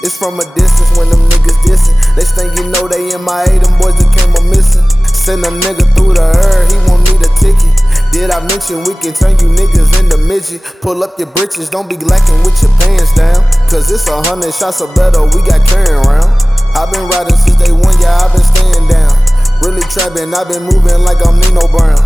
It's from a distance when them niggas dissing. They think you know they in MIA, them boys that came a missing. Send a nigga through the air, he won't need a ticket. Did I mention we can turn you niggas into midget? Pull up your britches, don't be lacking with your pants down. Cause it's a hundred shots of better we got carrying around. I've been riding since day one, yeah, I've been staying down. Really trapping, I've been moving like I'm Nino Brown.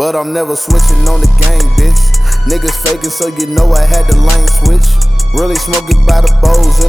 But I'm never switching on the game, bitch. Niggas faking, so you know I had the lane switch. Really smoking by the bowls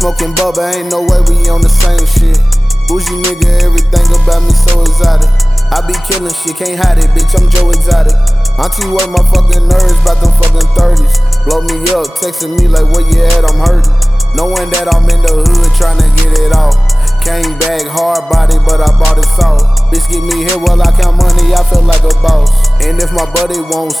smoking bubba, ain't no way we on the same shit. Bougie nigga, everything about me so exotic. I be killing shit, can't hide it, bitch, I'm Joe Exotic. Auntie work my fucking nerves about them fucking 30s. Blow me up, texting me like where you at, I'm hurting. Knowing that I'm in the hood trying to get it off. Came back hard body, but I bought it soft. Bitch, get me here while I count money, I feel like a boss. And if my buddy wants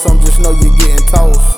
some, just know you're getting toast.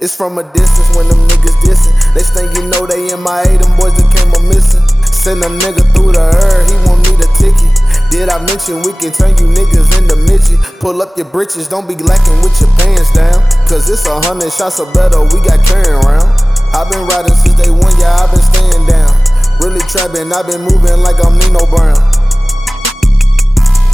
It's from a distance when them niggas dissing. They think you know they MIA, them boys that came a missing. Send a nigga through the air, he won't need a ticket. Did I mention we can turn you niggas into midget? Pull up your britches, don't be lacking with your pants down. Cause it's a hundred shots of better we got carrying around. I've been riding since day one, yeah, I've been staying down. Really trapping, I've been moving like I'm Nino Brown.